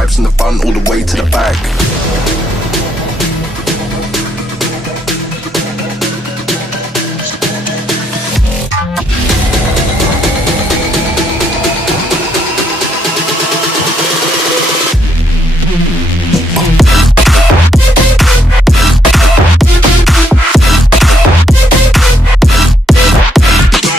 pipes in the front all the way to the back.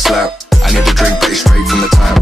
slap. I need a drink, but it's straight from the tap.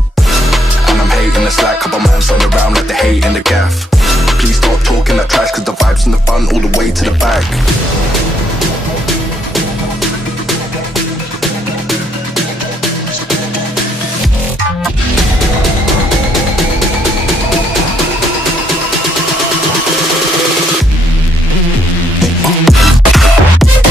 And I'm hating the slack, couple man's on the round, like the hate and the gaff.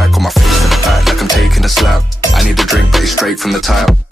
back on my face to the back like I'm taking a slap. I need a drink, but it's straight from the tap.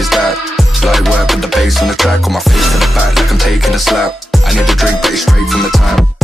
is that? Light work with the bass on the track On my face to the back like I'm taking a slap I need a drink but it's straight from the tap